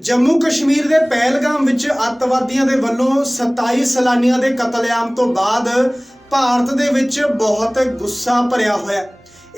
ਜੰਮੂ ਕਸ਼ਮੀਰ ਦੇ ਪਹਿਲਗਾਮ ਵਿੱਚ ਅੱਤਵਾਦੀਆਂ ਦੇ ਵੱਲੋਂ 27 ਸੈਲਾਨੀਆਂ ਦੇ ਕਤਲੇਆਮ ਤੋਂ ਬਾਅਦ ਭਾਰਤ ਦੇ ਵਿੱਚ ਬਹੁਤ ਗੁੱਸਾ ਭਰਿਆ ਹੋਇਆ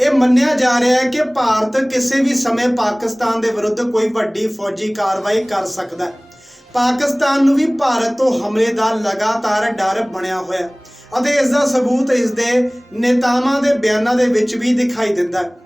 ਇਹ ਮੰਨਿਆ ਜਾ ਰਿਹਾ ਹੈ ਕਿ ਭਾਰਤ ਕਿਸੇ ਵੀ ਸਮੇਂ ਪਾਕਿਸਤਾਨ ਦੇ ਵਿਰੁੱਧ ਕੋਈ ਵੱਡੀ ਫੌਜੀ ਕਾਰਵਾਈ ਕਰ ਸਕਦਾ ਹੈ। ਪਾਕਿਸਤਾਨ ਨੂੰ ਵੀ ਭਾਰਤ ਤੋਂ ਹਮਲੇ ਦਾ ਲਗਾਤਾਰ ਡਰ ਬਣਿਆ ਹੋਇਆ ਅਤੇ ਇਸ ਦਾ ਸਬੂਤ ਇਸ ਦੇ ਨੇਤਾਵਾਂ ਦੇ ਬਿਆਨਾਂ ਦੇ ਵਿੱਚ ਵੀ ਦਿਖਾਈ ਦਿੰਦਾ ਹੈ।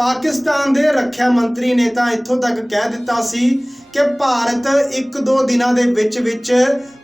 ਪਾਕਿਸਤਾਨ ਦੇ ਰੱਖਿਆ ਮੰਤਰੀ ਨੇ ਤਾਂ ਇੱਥੋਂ ਤੱਕ ਕਹਿ ਦਿੱਤਾ ਸੀ ਕਿ ਭਾਰਤ ਇੱਕ ਦੋ ਦਿਨਾਂ ਦੇ ਵਿੱਚ ਵਿੱਚ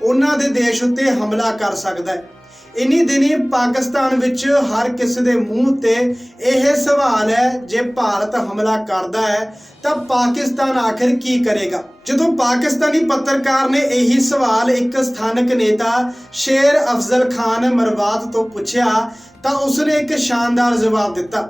ਉਹਨਾਂ ਦੇ ਦੇਸ਼ ਉੱਤੇ ਹਮਲਾ ਕਰ ਸਕਦਾ ਹੈ। ਇਨੀ ਦਿਨੀ ਪਾਕਿਸਤਾਨ ਵਿੱਚ ਹਰ ਕਿਸੇ ਦੇ ਮੂੰਹ ਤੇ ਇਹ ਸਵਾਲ ਹੈ, ਜੇ ਭਾਰਤ ਹਮਲਾ ਕਰਦਾ ਹੈ, ਤਾਂ ਪਾਕਿਸਤਾਨ ਆਖਿਰ ਕੀ ਕਰੇਗਾ? ਜਦੋਂ ਪਾਕਿਸਤਾਨੀ ਪੱਤਰਕਾਰ ਨੇ ਇਹੀ ਸਵਾਲ ਇੱਕ ਸਥਾਨਕ ਨੇਤਾ ਸ਼ੇਰ ਅਫਜ਼ਲ ਖਾਨ ਮਰਵਾਤ ਤੋਂ ਪੁੱਛਿਆ, ਤਾਂ ਉਸਨੇ ਇੱਕ ਸ਼ਾਨਦਾਰ ਜਵਾਬ ਦਿੱਤਾ।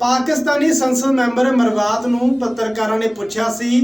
ਪਾਕਿਸਤਾਨੀ ਸੰਸਦ ਮੈਂਬਰ ਮਰਵਾਤ ਨੂੰ ਪੱਤਰਕਾਰਾਂ ਨੇ ਪੁੱਛਿਆ ਸੀ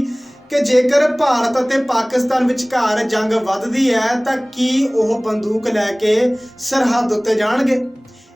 ਕਿ ਜੇਕਰ ਭਾਰਤ ਅਤੇ ਪਾਕਿਸਤਾਨ ਵਿਚਕਾਰ ਜੰਗ ਵੱਧਦੀ ਹੈ, ਤਾਂ ਕੀ ਉਹ ਬੰਦੂਕ ਲੈ ਕੇ ਸਰਹੱਦ ਉੱਤੇ ਜਾਣਗੇ?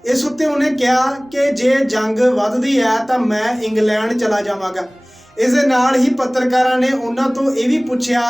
ਇਸ ਉੱਤੇ ਉਹਨੇ ਕਿਹਾ ਕਿ ਜੇ ਜੰਗ ਵੱਧਦੀ ਹੈ, ਤਾਂ ਮੈਂ ਇੰਗਲੈਂਡ ਚਲਾ ਜਾਵਾਂਗਾ। ਇਸ ਦੇ ਨਾਲ ਹੀ ਪੱਤਰਕਾਰਾਂ ਨੇ ਉਹਨਾਂ ਤੋਂ ਇਹ ਵੀ ਪੁੱਛਿਆ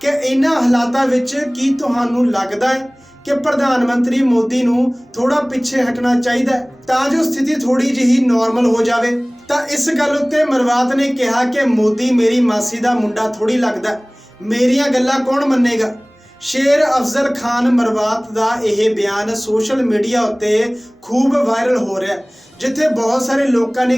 ਕਿ ਇਹਨਾਂ ਹਾਲਾਤਾਂ ਵਿੱਚ ਕੀ ਤੁਹਾਨੂੰ ਲੱਗਦਾ ਹੈ? ਕਿ ਪ੍ਰਧਾਨ ਮੰਤਰੀ ਮੋਦੀ ਨੂੰ ਥੋੜਾ ਪਿੱਛੇ ਹਟਣਾ ਚਾਹੀਦਾ ਹੈ ਤਾਂ ਜੋ ਸਥਿਤੀ ਥੋੜੀ ਜਿਹੀ ਨਾਰਮਲ ਹੋ ਜਾਵੇ। ਤਾਂ ਇਸ ਗੱਲ ਉੱਤੇ ਮਰਵਾਤ ਨੇ ਕਿਹਾ ਕਿ ਮੋਦੀ ਮੇਰੀ ਮਾਸੀ ਦਾ ਮੁੰਡਾ ਥੋੜੀ ਲੱਗਦਾ ਮੇਰੀਆਂ ਗੱਲਾਂ ਕੌਣ ਮੰਨੇਗਾ? ਸ਼ੇਰ ਅਫਜ਼ਲ ਖਾਨ ਮਰਵਾਤ ਦਾ ਇਹ ਬਿਆਨ ਸੋਸ਼ਲ ਮੀਡੀਆ ਉੱਤੇ ਖੂਬ ਵਾਇਰਲ ਹੋ ਰਿਹਾ ਜਿੱਥੇ ਬਹੁਤ ਸਾਰੇ ਲੋਕਾਂ ਨੇ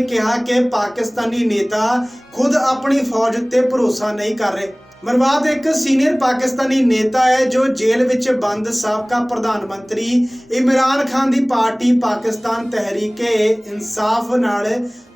ਕਿਹਾ ਕਿ ਪਾਕਿਸਤਾਨੀ ਨੇਤਾ ਖੁਦ ਆਪਣੀ ਫੌਜ ਉੱਤੇ ਭਰੋਸਾ ਨਹੀਂ ਕਰ ਰਹੇ। ਮਰਵਾਦ ਇੱਕ ਸੀਨੀਅਰ ਪਾਕਿਸਤਾਨੀ ਨੇਤਾ ਹੈ ਜੋ ਜੇਲ੍ਹ ਵਿੱਚ ਬੰਦ ਸਾਬਕਾ ਪ੍ਰਧਾਨ ਮੰਤਰੀ ਇਮਰਾਨ ਖਾਨ ਦੀ ਪਾਰਟੀ ਪਾਕਿਸਤਾਨ ਤਹਿਰੀਕੇ ਇਨਸਾਫ ਨਾਲ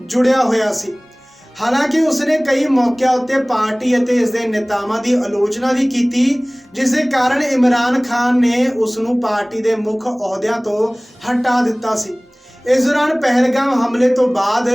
ਜੁੜਿਆ ਹੋਇਆ ਸੀ। ਹਾਲਾਂਕਿ ਉਸਨੇ ਕਈ ਮੌਕਿਆਂ ਉੱਤੇ ਪਾਰਟੀ ਅਤੇ ਇਸ ਦੇ ਨੇਤਾਵਾਂ ਦੀ ਆਲੋਚਨਾ ਵੀ ਕੀਤੀ, ਜਿਸ ਦੇ ਕਾਰਨ ਇਮਰਾਨ ਖਾਨ ਨੇ ਉਸ ਨੂੰ ਪਾਰਟੀ ਦੇ ਮੁੱਖ ਅਹੁਦਿਆਂ ਤੋਂ ਹਟਾ ਦਿੱਤਾ ਸੀ। ਇਸ ਦੌਰਾਨ ਪਹਿਲਗਾਮ ਹਮਲੇ ਤੋਂ ਬਾਅਦ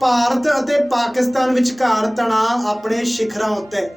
ਭਾਰਤ ਅਤੇ ਪਾਕਿਸਤਾਨ ਵਿਚਕਾਰ ਤਣਾਅ ਆਪਣੇ ਸਿਖਰਾਂ ਉੱਤੇ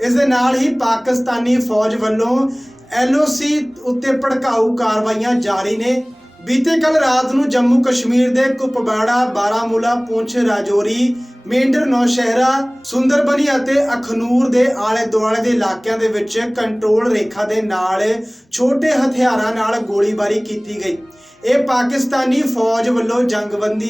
ਇਸ ਦੇ ਨਾਲ ਹੀ ਪਾਕਿਸਤਾਨੀ ਫੌਜ ਵੱਲੋਂ ਐਲਓਸੀ ਉੱਤੇ ਭੜਕਾਊ ਕਾਰਵਾਈਆਂ ਜਾਰੀ ਨੇ। ਬੀਤੇ ਕੱਲ ਰਾਤ ਨੂੰ ਜੰਮੂ ਕਸ਼ਮੀਰ ਦੇ ਕੁਪਵਾੜਾ, ਬਾਰਾਮੂਲਾ, ਪੁੰਛ, ਰਾਜੌਰੀ ਮੇਂਢਰ ਨੌਸ਼ਹਿਰਾ, ਸੁੰਦਰਬਨੀ ਅਤੇ ਅਖਨੂਰ ਦੇ ਆਲੇ ਦੁਆਲੇ ਦੇ ਇਲਾਕਿਆਂ ਦੇ ਵਿੱਚ ਕੰਟਰੋਲ ਰੇਖਾ ਦੇ ਨਾਲ ਛੋਟੇ ਹਥਿਆਰਾਂ ਨਾਲ ਗੋਲੀਬਾਰੀ ਕੀਤੀ ਗਈ। ਇਹ ਪਾਕਿਸਤਾਨੀ ਫੌਜ ਵੱਲੋਂ ਜੰਗਬੰਦੀ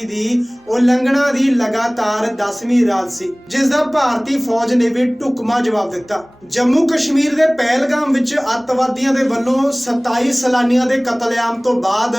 ਦੀ ਉਲੰਘਣਾ ਦੀ ਲਗਾਤਾਰ 10ਵੀਂ ਰਾਤ ਸੀ, ਜਿਸ ਦਾ ਭਾਰਤੀ ਫੌਜ ਨੇ ਵੀ ਢੁਕਮਾ ਜਵਾਬ ਦਿੱਤਾ। ਜੰਮੂ ਕਸ਼ਮੀਰ ਦੇ ਪਹਿਲਗਾਮ ਵਿੱਚ ਅੱਤਵਾਦੀਆਂ ਦੇ ਵੱਲੋਂ 27 ਸੈਲਾਨੀਆਂ ਦੇ ਕਤਲੇਆਮ ਤੋਂ ਬਾਅਦ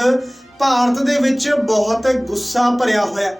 ਭਾਰਤ ਦੇ ਵਿੱਚ ਬਹੁਤ ਗੁੱਸਾ ਭਰਿਆ ਹੋਇਆ।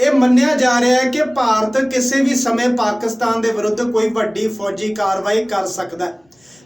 ਇਹ ਮੰਨਿਆ ਜਾ ਰਿਹਾ ਹੈ ਕਿ ਭਾਰਤ ਕਿਸੇ ਵੀ ਸਮੇਂ ਪਾਕਿਸਤਾਨ ਦੇ ਵਿਰੁੱਧ ਕੋਈ ਵੱਡੀ ਫੌਜੀ ਕਾਰਵਾਈ ਕਰ ਸਕਦਾ ਹੈ।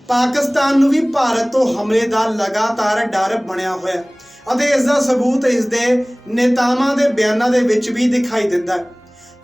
ਪਾਕਿਸਤਾਨ ਨੂੰ ਵੀ ਭਾਰਤ ਤੋਂ ਹਮਲੇ ਦਾ ਲਗਾਤਾਰ ਡਰ ਬਣਿਆ ਹੋਇਆ ਹੈ ਅਤੇ ਇਸ ਦਾ ਸਬੂਤ ਇਸ ਦੇ ਨੇਤਾਵਾਂ ਦੇ ਬਿਆਨਾਂ ਦੇ ਵਿੱਚ ਵੀ ਦਿਖਾਈ ਦਿੰਦਾ ਹੈ।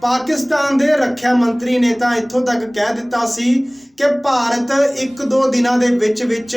ਪਾਕਿਸਤਾਨ ਦੇ ਰੱਖਿਆ ਮੰਤਰੀ ਨੇ ਤਾਂ ਇੱਥੋਂ ਤੱਕ ਕਹਿ ਦਿੱਤਾ ਸੀ ਕਿ ਭਾਰਤ ਇੱਕ ਦੋ ਦਿਨਾਂ ਦੇ ਵਿੱਚ ਵਿੱਚ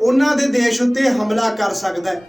ਉਹਨਾਂ ਦੇ ਦੇਸ਼ ਉੱਤੇ ਹਮਲਾ ਕਰ ਸਕਦਾ ਹੈ।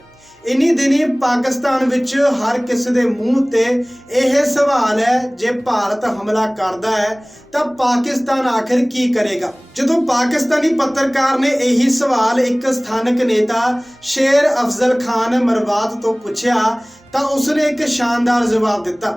ਇਨੀ ਦਿਨੀ ਪਾਕਿਸਤਾਨ ਵਿੱਚ ਹਰ ਕਿਸੇ ਦੇ ਮੂੰਹ ਤੇ ਇਹ ਸਵਾਲ ਹੈ, ਜੇ ਭਾਰਤ ਹਮਲਾ ਕਰਦਾ ਹੈ, ਤਾਂ ਪਾਕਿਸਤਾਨ ਆਖਿਰ ਕੀ ਕਰੇਗਾ? ਜਦੋਂ ਪਾਕਿਸਤਾਨੀ ਪੱਤਰਕਾਰ ਨੇ ਇਹੀ ਸਵਾਲ ਇੱਕ ਸਥਾਨਕ ਨੇਤਾ ਸ਼ੇਰ ਅਫਜ਼ਲ ਖਾਨ ਮਰਵਾਤ ਤੋਂ ਪੁੱਛਿਆ, ਤਾਂ ਉਸਨੇ ਇੱਕ ਸ਼ਾਨਦਾਰ ਜਵਾਬ ਦਿੱਤਾ।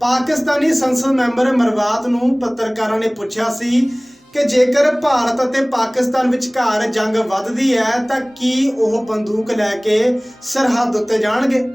ਪਾਕਿਸਤਾਨੀ ਸੰਸਦ ਮੈਂਬਰ ਮਰਵਾਤ ਨੂੰ ਪੱਤਰਕਾਰਾਂ ਨੇ ਪੁੱਛਿਆ ਸੀ ਕਿ ਜੇਕਰ ਭਾਰਤ ਅਤੇ ਪਾਕਿਸਤਾਨ ਵਿਚਕਾਰ ਜੰਗ ਵੱਧਦੀ ਹੈ, ਤਾਂ ਕੀ ਉਹ ਬੰਦੂਕ ਲੈ ਕੇ ਸਰਹੱਦ ਉੱਤੇ ਜਾਣਗੇ?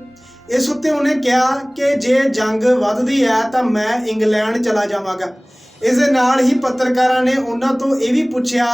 ਇਸ ਉੱਤੇ ਉਹਨੇ ਕਿਹਾ ਕਿ ਜੇ ਜੰਗ ਵੱਧਦੀ ਹੈ, ਤਾਂ ਮੈਂ ਇੰਗਲੈਂਡ ਚਲਾ ਜਾਵਾਂਗਾ। ਇਸ ਦੇ ਨਾਲ ਹੀ ਪੱਤਰਕਾਰਾਂ ਨੇ ਉਹਨਾਂ ਤੋਂ ਇਹ ਵੀ ਪੁੱਛਿਆ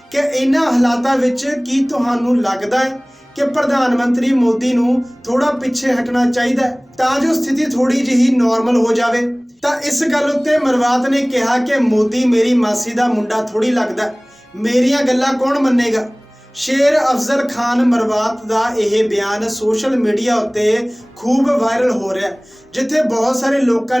ਕਿ ਇਹਨਾਂ ਹਾਲਾਤਾਂ ਵਿੱਚ ਕੀ ਤੁਹਾਨੂੰ ਲੱਗਦਾ ਹੈ ਕਿ ਪ੍ਰਧਾਨ ਮੰਤਰੀ ਮੋਦੀ ਨੂੰ ਥੋੜਾ ਪਿੱਛੇ ਹਟਣਾ ਚਾਹੀਦਾ ਤਾਂ ਜੋ ਸਥਿਤੀ ਥੋੜੀ ਜਿਹੀ ਨਾਰਮਲ ਹੋ ਜਾਵੇ? ਤਾਂ ਇਸ ਗੱਲ ਉੱਤੇ ਮਰਵਾਤ ਨੇ ਕਿਹਾ ਕਿ ਮੋਦੀ ਮੇਰੀ ਮਾਸੀ ਦਾ ਮੁੰਡਾ ਥੋੜੀ ਲੱਗਦਾ ਮੇਰੀਆਂ ਗੱਲਾਂ ਕੌਣ ਮੰਨੇਗਾ? ਸ਼ੇਰ ਅਫਜ਼ਲ ਖਾਨ ਮਰਵਾਤ ਦਾ ਇਹ ਬਿਆਨ ਸੋਸ਼ਲ ਮੀਡੀਆ ਉੱਤੇ ਖੂਬ ਵਾਇਰਲ ਹੋ ਰਿਹਾ ਜਿੱਥੇ ਬਹੁਤ ਸਾਰੇ ਲੋਕਾਂ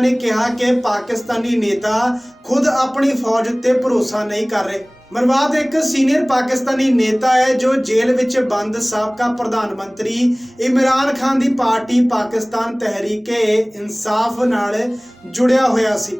ਨੇ ਕਿਹਾ ਕਿ ਪਾਕਿਸਤਾਨੀ ਨੇਤਾ ਖੁਦ ਆਪਣੀ ਫੌਜ ਉੱਤੇ ਭਰੋਸਾ ਨਹੀਂ ਕਰ ਰਹੇ। ਮਰਵਾਦ ਇੱਕ ਸੀਨੀਅਰ ਪਾਕਿਸਤਾਨੀ ਨੇਤਾ ਹੈ ਜੋ ਜੇਲ੍ਹ ਵਿੱਚ ਬੰਦ ਸਾਬਕਾ ਪ੍ਰਧਾਨ ਮੰਤਰੀ ਇਮਰਾਨ ਖਾਨ ਦੀ ਪਾਰਟੀ ਪਾਕਿਸਤਾਨ ਤਹਿਰੀਕੇ ਇਨਸਾਫ ਨਾਲ ਜੁੜਿਆ ਹੋਇਆ ਸੀ।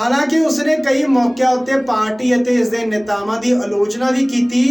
ਹਾਲਾਂਕਿ ਉਸਨੇ ਕਈ ਮੌਕਿਆਂ ਉੱਤੇ ਪਾਰਟੀ ਅਤੇ ਇਸ ਦੇ ਨੇਤਾਵਾਂ ਦੀ ਆਲੋਚਨਾ ਵੀ ਕੀਤੀ,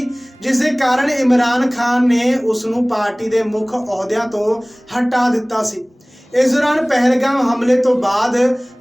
ਜਿਸ ਦੇ ਕਾਰਨ ਇਮਰਾਨ ਖਾਨ ਨੇ ਉਸ ਨੂੰ ਪਾਰਟੀ ਦੇ ਮੁੱਖ ਅਹੁਦਿਆਂ ਤੋਂ ਹਟਾ ਦਿੱਤਾ ਸੀ। ਇਸ ਦੌਰਾਨ ਪਹਿਲਗਾਮ ਹਮਲੇ ਤੋਂ ਬਾਅਦ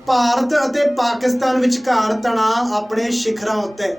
ਭਾਰਤ ਅਤੇ ਪਾਕਿਸਤਾਨ ਵਿਚਕਾਰ ਤਣਾਅ ਆਪਣੇ ਸਿਖਰਾਂ ਉੱਤੇ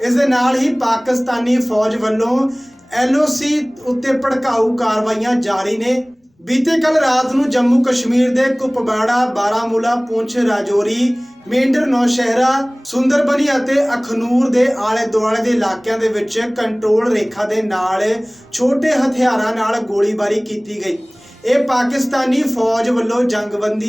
ਇਸ ਦੇ ਨਾਲ ਹੀ ਪਾਕਿਸਤਾਨੀ ਫੌਜ ਵੱਲੋਂ ਐਲਓਸੀ ਉੱਤੇ ਭੜਕਾਊ ਕਾਰਵਾਈਆਂ ਜਾਰੀ ਨੇ। ਬੀਤੇ ਕੱਲ ਰਾਤ ਨੂੰ ਜੰਮੂ ਕਸ਼ਮੀਰ ਦੇ ਕੁਪਵਾੜਾ, ਬਾਰਾਮੂਲਾ, ਪੁੰਛ, ਰਾਜੌਰੀ, ਮੇਂਢਰ ਨੌਸ਼ਹਿਰਾ, ਸੁੰਦਰਬਨੀ ਅਤੇ ਅਖਨੂਰ ਦੇ ਆਲੇ ਦੁਆਲੇ ਦੇ ਇਲਾਕਿਆਂ ਦੇ ਵਿੱਚ ਕੰਟਰੋਲ ਰੇਖਾ ਦੇ ਨਾਲ ਛੋਟੇ ਹਥਿਆਰਾਂ ਨਾਲ ਗੋਲੀਬਾਰੀ ਕੀਤੀ ਗਈ। ਇਹ ਪਾਕਿਸਤਾਨੀ ਫੌਜ ਵੱਲੋਂ ਜੰਗਬੰਦੀ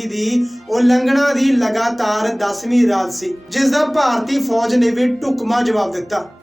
ਦੀ ਉਲੰਘਣਾ ਦੀ ਲਗਾਤਾਰ 10ਵੀਂ ਰਾਤ ਸੀ ਜਿਸ ਦਾ ਭਾਰਤੀ ਫੌਜ ਨੇ ਵੀ ਢੁਕਮਾ ਜਵਾਬ ਦਿੱਤਾ।